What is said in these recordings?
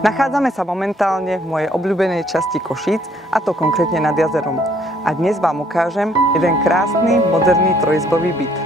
Nachádzame sa momentálne v mojej obľúbenej časti Košíc, a to konkrétne nad jazerom. A dnes vám ukážem jeden krásny, moderný trojizbový byt.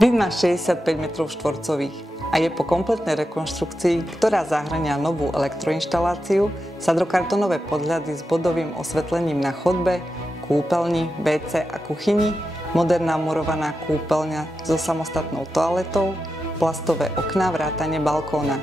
Byt má 65 m štvorcových a je po kompletnej rekonštrukcii, ktorá zahrania novú elektroinštaláciu, sadrokartonové podľady s bodovým osvetlením na chodbe, kúpeľni, WC a kuchyni, moderná murovaná kúpeľňa so samostatnou toaletou, plastové okná, vrátane balkóna.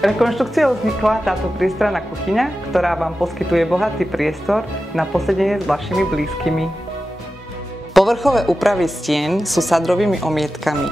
Rekonštrukciou vznikla táto priestranná kuchyňa, ktorá vám poskytuje bohatý priestor na posedenie s vašimi blízkymi. Povrchové úpravy stien sú sadrovými omietkami.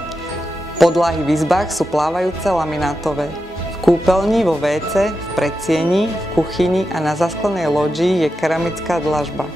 Podlahy v izbách sú plávajúce laminátové. V kúpeľni, vo WC, v predsieni, v kuchyni a na zasklenej loďii je keramická dlažba.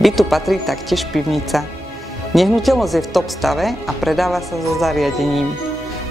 Bytu patrí taktiež pivnica. Nehnuteľnosť je v top stave a predáva sa so zariadením.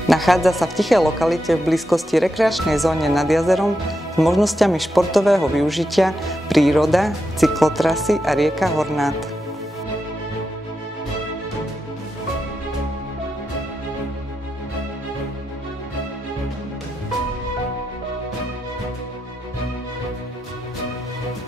Nachádza sa v tichej lokalite v blízkosti rekreačnej zóne nad jazerom s možnosťami športového využitia, príroda, cyklotrasy a rieka Hornát.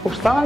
Už sa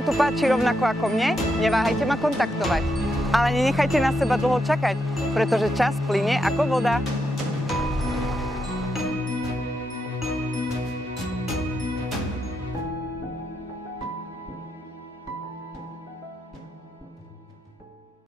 vám tu páči rovnako ako mne, neváhajte ma kontaktovať. Ale nenechajte na seba dlho čakať, pretože čas plyne ako voda.